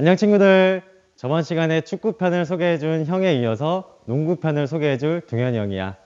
안녕 친구들. 저번 시간에 축구편을 소개해준 형에 이어서 농구편을 소개해줄 동현이 형이야.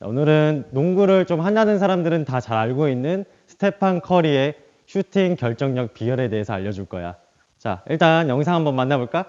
자, 오늘은 농구를 좀 한다는 사람들은 다 잘 알고 있는 스테판 커리의 슈팅 결정력 비결에 대해서 알려줄 거야. 자, 일단 영상 한번 만나볼까?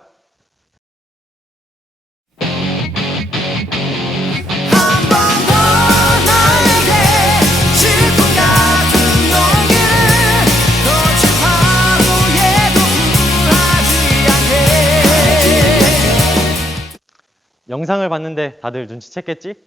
영상을 봤는데 다들 눈치챘겠지?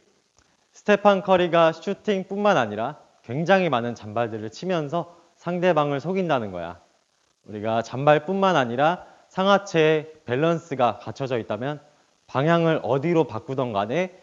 스테판 커리가 슈팅뿐만 아니라 굉장히 많은 잔발들을 치면서 상대방을 속인다는 거야. 우리가 잔발뿐만 아니라 상하체의 밸런스가 갖춰져 있다면 방향을 어디로 바꾸던 간에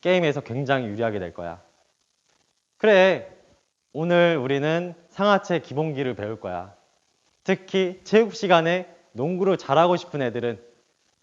게임에서 굉장히 유리하게 될 거야. 그래, 오늘 우리는 상하체 기본기를 배울 거야. 특히 체육 시간에 농구를 잘하고 싶은 애들은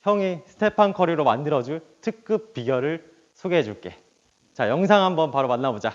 형이 스테판 커리로 만들어줄 특급 비결을 소개해 줄게. 자, 영상 한번 바로 만나보자.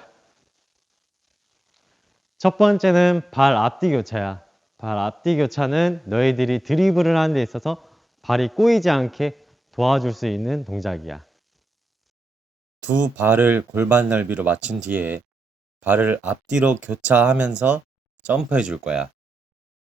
첫 번째는 발 앞뒤 교차야. 발 앞뒤 교차는 너희들이 드리블을 하는 데 있어서 발이 꼬이지 않게 도와줄 수 있는 동작이야. 두 발을 골반 넓이로 맞춘 뒤에 발을 앞뒤로 교차하면서 점프해 줄 거야.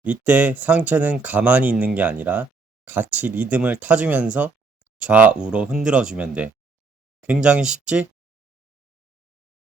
이때 상체는 가만히 있는 게 아니라 같이 리듬을 타주면서 좌우로 흔들어 주면 돼. 굉장히 쉽지?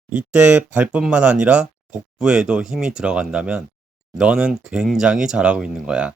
이때 발뿐만 아니라 복부에도 힘이 들어간다면 너는 굉장히 잘하고 있는 거야.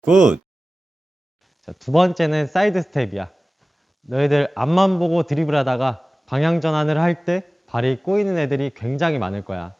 굿! 자, 두 번째는 사이드 스텝이야. 너희들 앞만 보고 드리블 하다가 방향 전환을 할 때 발이 꼬이는 애들이 굉장히 많을 거야.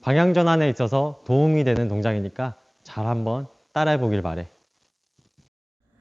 방향 전환에 있어서 도움이 되는 동작이니까 잘 한번 따라해 보길 바래.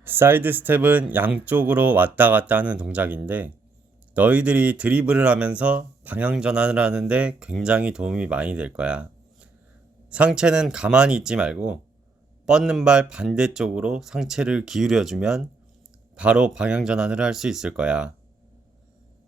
사이드 스텝은 양쪽으로 왔다 갔다 하는 동작인데 너희들이 드리블을 하면서 방향 전환을 하는데 굉장히 도움이 많이 될 거야. 상체는 가만히 있지 말고 뻗는 발 반대쪽으로 상체를 기울여 주면 바로 방향 전환을 할 수 있을 거야.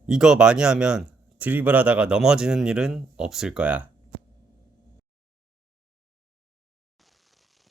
이거 많이 하면 드리블 하다가 넘어지는 일은 없을 거야.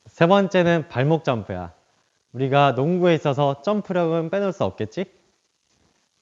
세 번째는 발목 점프야. 우리가 농구에 있어서 점프력은 빼놓을 수 없겠지?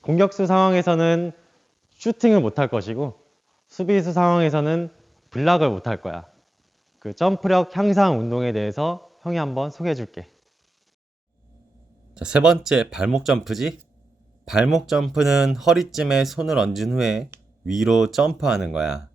공격수 상황에서는 슈팅을 못할 것이고 수비수 상황에서는 블락을 못할 거야. 그 점프력 향상 운동에 대해서 형이 한번 소개해 줄게. 자, 세 번째 발목 점프지? 발목 점프는 허리쯤에 손을 얹은 후에 위로 점프하는 거야.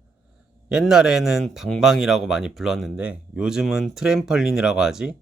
옛날에는 방방이라고 많이 불렀는데 요즘은 트램펄린이라고 하지?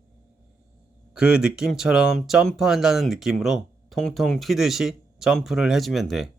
그 느낌처럼 점프한다는 느낌으로 통통 튀듯이 점프를 해주면 돼.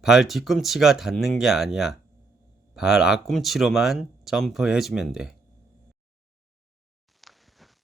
발 뒤꿈치가 닿는 게 아니야. 발 앞꿈치로만 점프해주면 돼.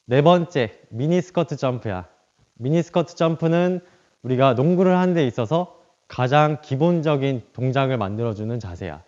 네 번째, 미니 스커트 점프야. 미니 스커트 점프는 우리가 농구를 하는 데 있어서 가장 기본적인 동작을 만들어주는 자세야.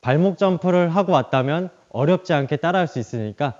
발목 점프를 하고 왔다면 어렵지 않게 따라할 수 있으니까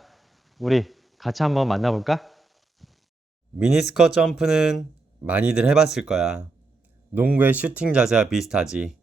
우리 같이 한번 만나볼까? 미니스커 점프는 많이들 해봤을 거야. 농구의 슈팅 자세와 비슷하지.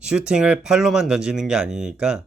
슈팅을 팔로만 던지는 게 아니니까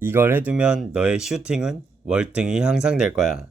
이걸 해두면 너의 슈팅은 월등히 향상될 거야.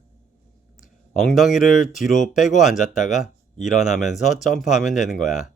엉덩이를 뒤로 빼고 앉았다가 일어나면서 점프하면 되는 거야.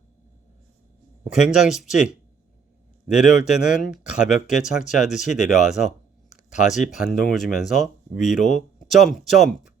굉장히 쉽지? 내려올 때는 가볍게 착지하듯이 내려와서 다시 반동을 주면서 위로 점프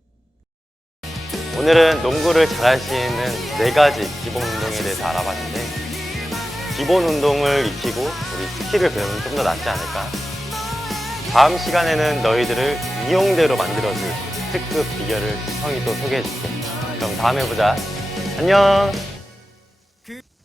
오늘은 농구를 잘할 수 있는 네 가지 기본 운동에 대해서 알아봤는데 기본 운동을 익히고 우리 스킬을 배우면 좀 더 낫지 않을까? 다음 시간에는 너희들을 이용대로 만들어줄 특급 비결을 형이 또 소개해줄게. 그럼 다음에 보자. 안녕!